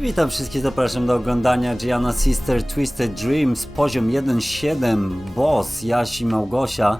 Witam wszystkich, zapraszam do oglądania Gianna Sister Twisted Dreams, poziom 1.7, boss Jasi Małgosia.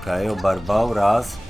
Okej, okay, obarwał, raz.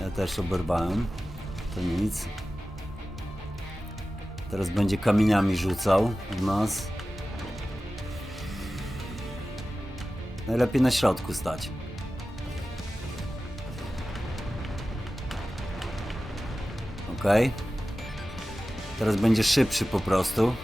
Ja też oberwałem. To nic. Teraz będzie kamieniami rzucał w nas. Najlepiej na środku stać. Ok. Teraz będzie szybszy po prostu.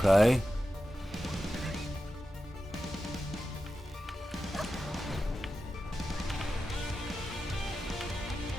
Okej.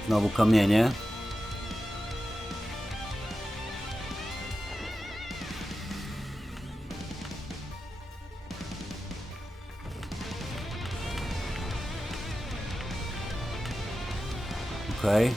Znowu kamienie. Okej.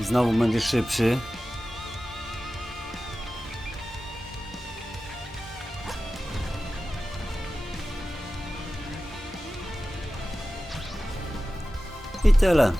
I znowu będzie szybszy. I tyle.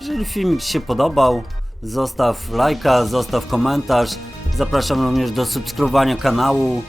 Jeżeli filmik Ci się podobał, zostaw lajka, zostaw komentarz. Zapraszam również do subskrybowania kanału.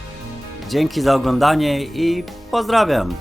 Dzięki za oglądanie i pozdrawiam.